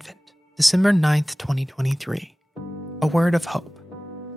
Advent, December 9th, 2023. A word of hope.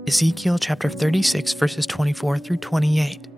Ezekiel chapter 36, verses 24 through 28.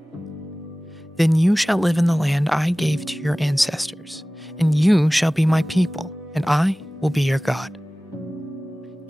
Then you shall live in the land I gave to your ancestors, and you shall be my people, and I will be your God.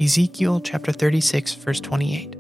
Ezekiel chapter 36, verse 28.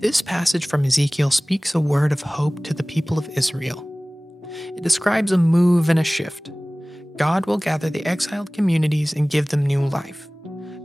This passage from Ezekiel speaks a word of hope to the people of Israel. It describes a move and a shift. God will gather the exiled communities and give them new life.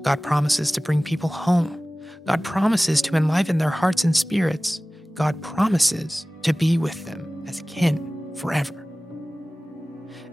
God promises to bring people home. God promises to enliven their hearts and spirits. God promises to be with them as kin forever.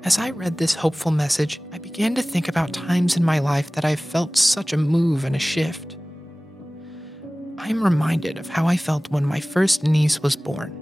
As I read this hopeful message, I began to think about times in my life that I've felt such a move and a shift. I'm reminded of how I felt when my first niece was born.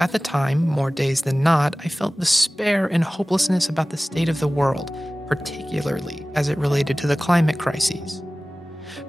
At the time, more days than not, I felt despair and hopelessness about the state of the world, particularly as it related to the climate crises.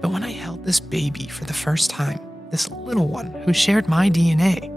But when I held this baby for the first time, this little one who shared my DNA,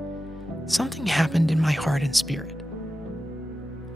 something happened in my heart and spirit.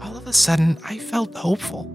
All of a sudden, I felt hopeful.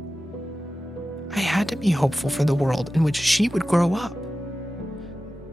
I had to be hopeful for the world in which she would grow up.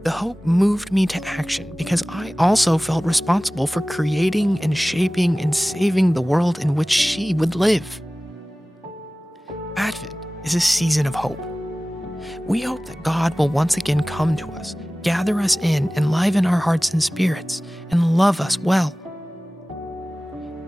The hope moved me to action because I also felt responsible for creating and shaping and saving the world in which she would live. Advent is a season of hope. We hope that God will once again come to us, gather us in, enliven our hearts and spirits, and love us well.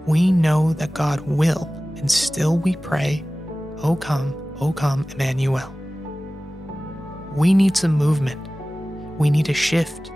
We know that God will, and still we pray, O come, O come, Emmanuel. We need some movement we need a shift.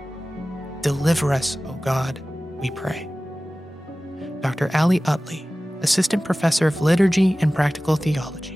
Deliver us, O God, we pray. Dr. Ali Utley, Assistant Professor of Liturgy and Practical Theology.